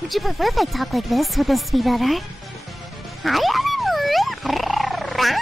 Would you prefer if I talk like this? Would this be better? Hi, everyone!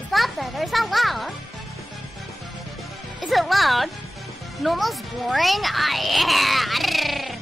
Is that better? Is that loud? Is it loud? Normal's boring? I...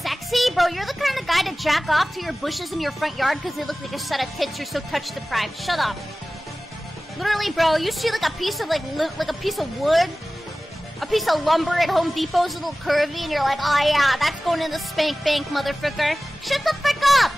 Sexy? Bro, you're the kind of guy to jack off to your bushes in your front yard because they look like a set of tits you're so touch deprived. Shut up. Literally, bro, you see like a piece of like like a piece of wood, a piece of lumber at Home Depot's a little curvy, and you're like, oh yeah, that's going in the spank bank, motherfucker. Shut the frick up!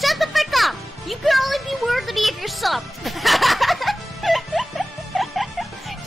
Shut the frick up! You can only be weird to me if you're subbed.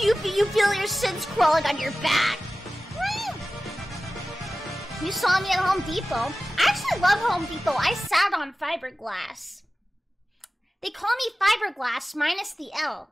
You, you feel your sins crawling on your back? You saw me at Home Depot. I actually love Home Depot. I sat on fiberglass. They call me fiberglass minus the L.